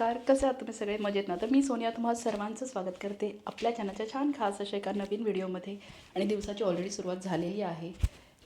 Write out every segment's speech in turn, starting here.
नमस्कार कसे आहात तुम्ही सगळे? मजेत ना? तर मी सोनिया तुम्हाला सर्वांचं स्वागत करते आपल्या चॅनलच्या छान खास अशा एका नवीन व्हिडिओमध्ये. आणि दिवसाची ऑलरेडी सुरुवात झालेली आहे.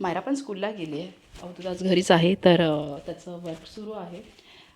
मायरा पण स्कूलला गेली आहे. अवधूत आज घरीच आहे तर त्याचं वर्क सुरू आहे.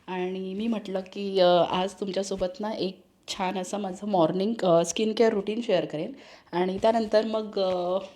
आणि मी म्हटलं की आज तुमच्यासोबत ना एक छान असं माझं morning skin care routine share करेन. आणि त्यानंतर मग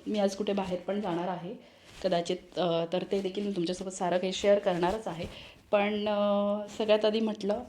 मी आज कुठे बाहेर पण जाणार आहे. कदाचित तर ते देखील मी तुमच्यासोबत सारं काही शेअर करणारच आहे. पण सगळ्यात आधी म्हटलं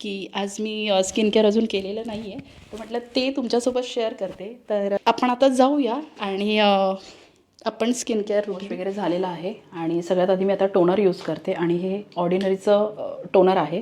की आज मी स्किन केअर अजून केलेलं नाही आहे तर म्हटलं ते तुमच्यासोबत शेअर करते. तर आपण आता जाऊया आणि आपण स्किन केअर रोज वगैरे झालेला आहे. आणि सगळ्यात आधी मी आता टोनर यूज करते. आणि हे ऑर्डिनरीचं टोनर आहे.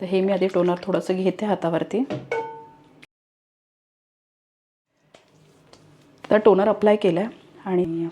तर हे मी आधी टोनर थोडंसं घेते हातावरती. तर टोनर अप्लाय केलं आहे आणि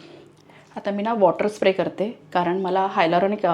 आता मी ना वॉटर स्प्रे करते. कारण मला हायलॉरॉनिक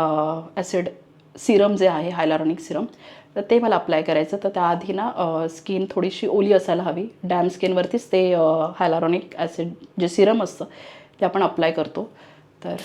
ॲसिड सिरम जे आहे हायलॉरॉनिक सिरम तर ते मला अप्लाय करायचं. तर त्याआधी ना स्किन थोडीशी ओली असायला हवी. डॅम स्किनवरतीच ते हायलॉरॉनिक ॲसिड जे सिरम असतं ते आपण अप्लाय करतो. तर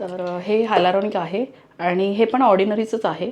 तर हे हायलॉरॉनिक आहे आणि हे पण ऑर्डिनरीचंच आहे.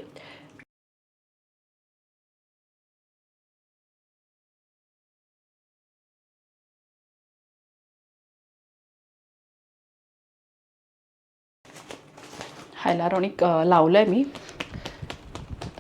हायलॉरॉनिक लावलं आहे मी.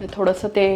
तर थोडंसं ते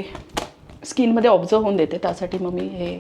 स्किनमध्ये ऑब्झर्व होऊन देते. त्यासाठी मग मी हे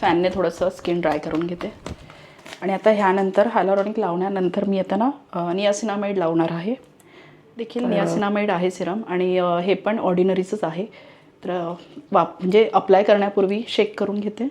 फॅनने थोडंसं स्किन ड्राय करून घेते. आणि आता ह्यानंतर हायलॉरॉनिक लावण्यानंतर मी आता ना नियासिनामाइड लावणार आहे. देखील नियासिनामाइड आहे सिरम आणि हे पण ऑर्डिनरीचंच आहे. तर वाप म्हणजे अप्लाय करण्यापूर्वी शेक करून घेते.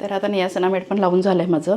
तर आता नियासनामेड पण लावून झालं आहे माझं.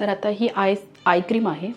तर आता ही आय आय क्रीम आहे.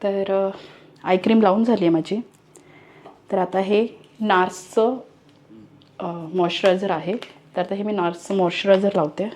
तर आय क्रीम लावून झाली आहे माझी. तर आता हे नार्सचं मॉइश्चरायझर आहे. तर आता हे मी नार्सचं मॉइश्चरायझर लावते.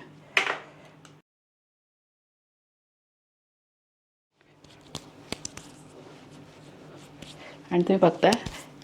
आणि तुम्ही बघताय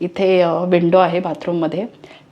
इथे विंडो आहे बाथरूममध्ये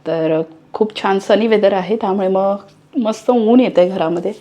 तर खूप छान सनी वेदर आहे त्यामुळे मग मस्त ऊन येतं आहे घरामध्ये.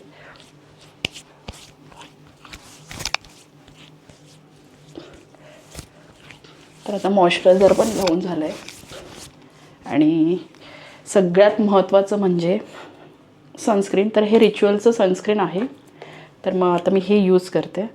तर आता मॉइश्चरायझर पण लावून झालं आहे आणि सगळ्यात महत्त्वाचं म्हणजे सनस्क्रीन तर हे रिच्युअलचं सनस्क्रीन आहे. तर मग आता मी हे यूज करते.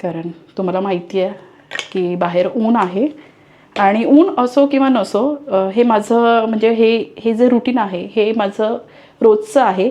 कारण तुम्हाला माहिती आहे की बाहेर ऊन आहे. आणि ऊन असो किंवा नसो हे माझं म्हणजे हे हे जे रुटीन आहे हे माझं रोजचं आहे.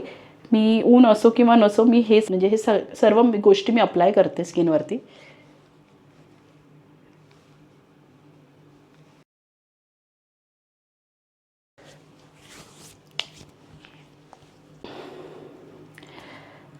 मी ऊन असो किंवा नसो मी हेच म्हणजे हे स सर्व गोष्टी मी अप्लाय करते स्किनवरती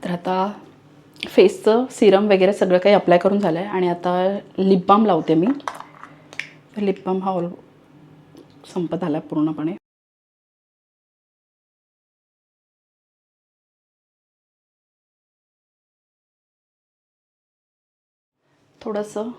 तर आता फेसचं सिरम वगैरे सगळं काही अप्लाय करून झालं आहे आणि आता लिप बाम लावते मी. लिप बाम हा ऑल संपत आला आहे पूर्णपणे. थोडंसं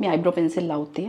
मी आयब्रो पेन्सिल लावते.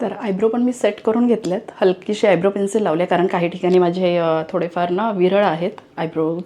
तर आयब्रो पण मी सेट करून घेतलेत. हलकीशी आयब्रो पेन्सिल लावले कारण काही ठिकाणी माझे थोडेफार ना विरळ आहेत आयब्रोज.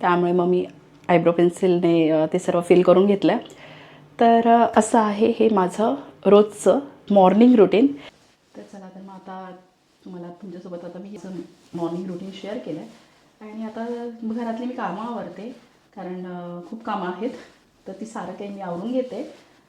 त्यामुळे मग मी आयब्रो पेन्सिलने ते सर्व फिल करून घेतलं तर असं आहे हे माझं रोजचं मॉर्निंग रुटीन तर चला तर मग आता तुम्हाला तुमच्यासोबत आता मी मॉर्निंग रुटीन शेअर केलं आहे आणि आता घरातली मी कामं आवरते कारण खूप कामं आहेत. तर ती सारं काही मी आवरून घेते.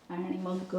आणि मग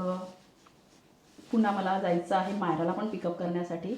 पुन्हा मला जायचं आहे मायराला पण पिकअप करण्यासाठी.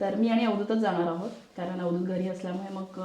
तर मी आणि अवधूतच जाणार आहोत. कारण अवधूत घरी असल्यामुळे मग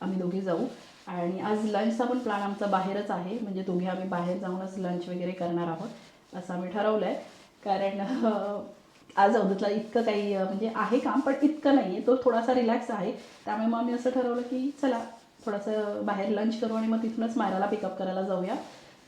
आम्ही दोघे जाऊ. आणि आज लंचचा पण प्लॅन आमचा बाहेरच आहे. म्हणजे दोघे आम्ही बाहेर जाऊनच लंच वगैरे करणार आहोत असं आम्ही ठरवलं आहे कारण आज अवधूतला इतकं काही म्हणजे आहे काम पण इतकं नाही आहे तो थोडासा रिलॅक्स आहे. त्यामुळे मग आम्ही असं ठरवलं की चला थोडंसं बाहेर लंच करू आणि मग तिथूनच मायराला पिकअप करायला जाऊया.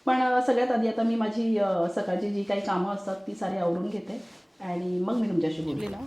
पण सगळ्यात आधी आता मी माझी सकाळची जी काही कामं असतात ती सारी आवरून घेते आणि मग मी तुमच्याशी बोलली ना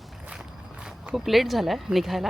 खूप लेट झाला आहे निघायला.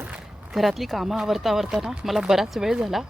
घरातली कामं आवरता आवरताना मला बराच वेळ झाला.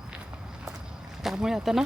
त्यामुळे आता ना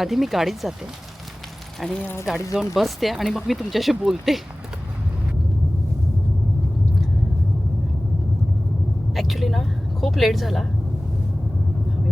आधी मी गाडीत जाते आणि गाडीत जाऊन बसते आणि मग मी तुमच्याशी बोलते. ॲक्च्युली ना खूप लेट झाला.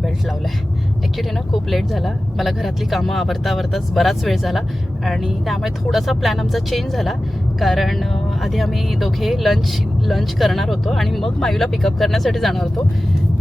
बेल्ट लावला आहे ॲक्च्युली ना खूप लेट झाला. मला घरातली कामं आवरता आवरताच बराच वेळ झाला. आणि त्यामुळे थोडासा प्लॅन आमचा चेंज झाला. कारण आधी आम्ही दोघे लंच लंच करणार होतो आणि मग मायूला पिकअप करण्यासाठी जाणार होतो.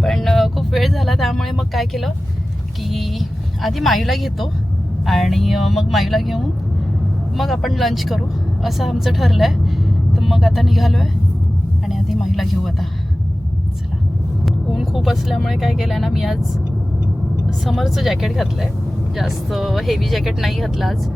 पण खूप वेळ झाला. त्यामुळे मग काय केलं की आधी मायूला घेतो आणि मग मायूला घेऊन मग आपण लंच करू. असं आमचं ठरलं आहे तर मग आता निघालो आहे आणि आधी मायूला घेऊ आता. चला. ऊन खूप असल्यामुळे काय केलं ना मी आज समरचं जॅकेट घातलं आहे जास्त हेवी जॅकेट नाही घातलं आज.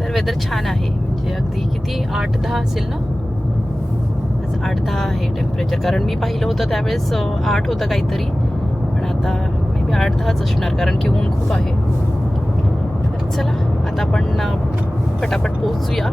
तर वेदर छान आहे. म्हणजे अगदी किती आठ दहा असेल ना? आज आठ दहा आहे टेम्परेचर कारण मी पाहिलं होतं त्यावेळेस आठ होतं काहीतरी. पण आता मे बी आठ दहाच असणार कारण की ऊन खूप आहे. तर चला आता आपण पटापट पोहोचूया.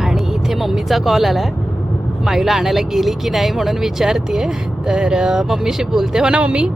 आणि इथे मम्मीचा कॉल आला आहे मायूला आणायला गेली की नाही म्हणून विचारतीये. तर मम्मीशी बोलते. हो ना मम्मी?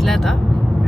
घेतला आता.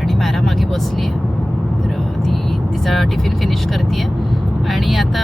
आणि मारा मागे बसली आहे तर ती तिचा टिफिन फिनिश करते आणि आता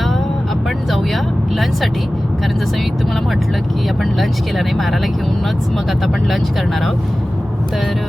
आपण जाऊया लंचसाठी. कारण जसं मी तुम्हाला म्हटलं की आपण लंच केला नाही माराला घेऊनच मग आता आपण लंच करणार आहोत. तर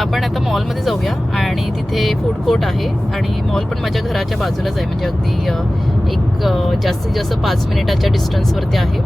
आपण आता मॉलमध्ये जाऊया. आणि तिथे फूड कोर्ट आहे. आणि मॉल पण माझ्या घराच्या बाजूलाच आहे. म्हणजे अगदी एक जास्तीत जास्त पाच मिनिटाच्या डिस्टन्सवरती आहे.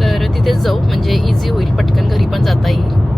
तर तिथेच जाऊ. म्हणजे इझी होईल. पटकन घरी पण जाता येईल.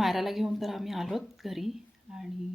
मायराला घेऊन तर आम्ही आलोत घरी आणि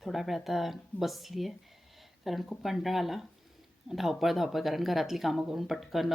थोडा वेळ आता बसली आहे कारण खूप कंटाळा आला. धावपळ धावपळ कारण घरातली कामं करून पटकन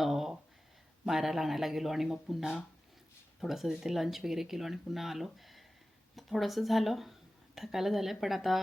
मायराला आणायला गेलो आणि मग पुन्हा थोडंसं तिथे लंच वगैरे केलो आणि पुन्हा आलो. तर थोडंसं झालं थकायला झालं आहे पण आता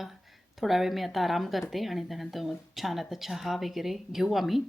थोडा वेळ मी आता आराम करते आणि त्यानंतर मग छान आता चहा वगैरे घेऊ आम्ही.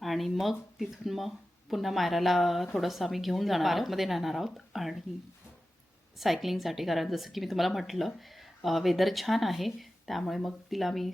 आणि मग तिथून मग पुन्हा मायराला थोडंसं आम्ही घेऊन जाणार पार्कमध्ये जाणार आहोत. आणि सायकलिंगसाठी कारण जसं की मी तुम्हाला म्हटलं वेदर छान आहे त्यामुळे मग तिला मी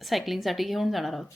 सायकलिंगसाठी घेऊन जाणार आहोत.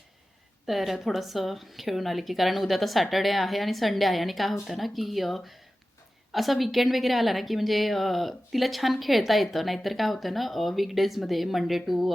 तर थोडंसं खेळून आले की कारण उद्या तर सॅटर्डे आहे आणि संडे आहे आणि काय होतं ना की असा विकेंड वगैरे आला ना की म्हणजे तिला छान खेळता येतं. नाहीतर काय होतं ना वीकडेजमध्ये मंडे टू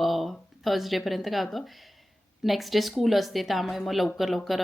थर्सडेपर्यंत काय होतं नेक्स्ट डे स्कूल असते त्यामुळे मग लवकर लवकर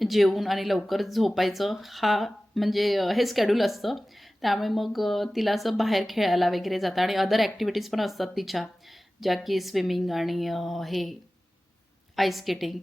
जेवून आणि लवकर झोपायचं हा म्हणजे हे स्केड्यूल असतं. त्यामुळे मग तिला असं बाहेर खेळायला वगैरे जातं. आणि अदर ॲक्टिव्हिटीज पण असतात तिच्या ज्या की स्विमिंग आणि हे आईस स्केटिंग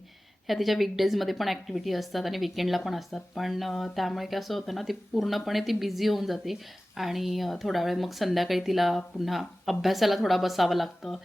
ह्या तिच्या वीकडेजमध्ये पण ॲक्टिव्हिटी असतात आणि विकेंडला पण असतात. पण त्यामुळे काय असं होतं ना ती पूर्णपणे ती बिझी होऊन जाते. आणि थोडा वेळ मग संध्याकाळी तिला पुन्हा अभ्यासाला थोडा बसावं लागतं.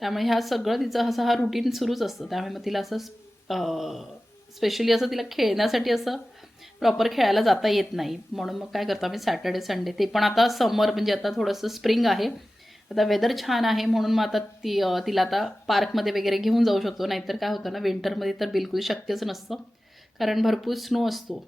त्यामुळे ह्या सगळं तिचं असं हा रुटीन सुरूच असतं. त्यामुळे मग तिला असं स्पेशली असं तिला खेळण्यासाठी असं प्रॉपर खेळायला जाता येत नाही. म्हणून मग काय करतो आम्ही सॅटर्डे संडे ते पण आता समर म्हणजे आता थोडंसं स्प्रिंग आहे. आता वेदर छान आहे म्हणून मग आता ती तिला आता पार्कमध्ये वगैरे घेऊन जाऊ शकतो. नाहीतर काय होतं ना विंटरमध्ये तर बिलकुल शक्यच नसतं. कारण भरपूर स्नो असतो.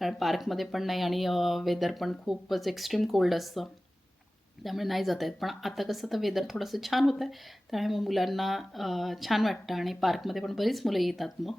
कारण पार्कमध्ये पण नाही आणि वेदर पण खूपच एक्स्ट्रीम कोल्ड असतं. त्यामुळे नाही जाता येत. पण आता कसं तर वेदर थोडंसं छान होतं आहे त्यामुळे मग मुलांना छान वाटतं आणि पार्कमध्ये पण बरीच मुलं येतात मग.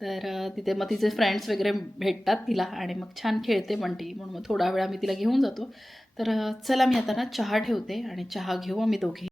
तर तिथे मग तिचे फ्रेंड्स वगैरे भेटतात तिला आणि मग छान खेळते पण ती म्हणून मग थोडा वेळ आम्ही तिला घेऊन जातो. तर चला मी आता ना चहा ठेवते आणि चहा घेऊ आम्ही दोघे.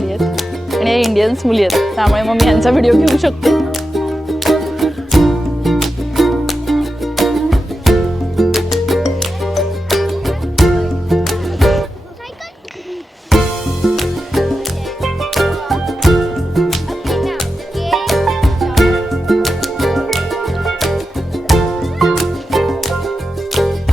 मुली आहेत आणि या इंडियन्स मुली आहेत. त्यामुळे मग मी यांचा व्हिडिओ घेऊ शकते.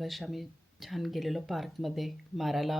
मगाशी आम्ही छान गेलेलो पार्कमध्ये. माराला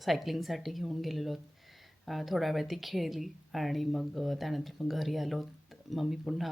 सायकलिंगसाठी घेऊन गेलेलो. थोडा वेळ ती खेळली आणि मग त्यानंतर मग घरी आलो. मग मी पुन्हा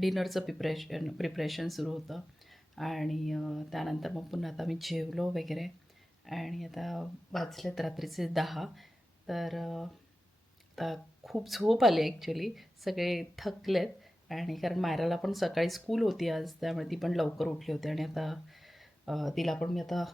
डिनरचं प्रिपरेशन प्रिपरेशन सुरू होतं. आणि त्यानंतर मग पुन्हा आता मी जेवलो वगैरे. आणि आता वाचलेत रात्रीचे दहा. तर आता खूप झोप आली ॲक्च्युली सगळे थकलेत. आणि कारण मायराला पण सकाळी स्कूल होती आज त्यामुळे ती पण लवकर उठली होती. आणि आता तिला पण मी आता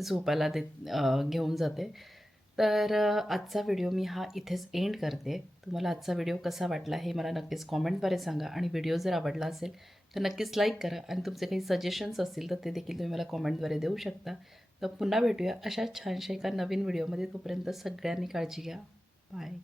झोपायला देत घेऊन जाते. तर आजचा व्हिडिओ मी हा इथेच एंड करते. तुम्हाला आजचा व्हिडिओ कसा वाटला हे मला नक्कीच कॉमेंटद्वारे सांगा आणि व्हिडिओ जर आवडला असेल तर नक्कीच लाईक करा आणि तुमचे काही सजेशन्स असतील तर ते देखील तुम्ही मला कॉमेंटद्वारे देऊ शकता. तर पुन्हा भेटूया अशा छानशा एका नवीन व्हिडिओमध्ये. तोपर्यंत सगळ्यांनी काळजी घ्या. बाय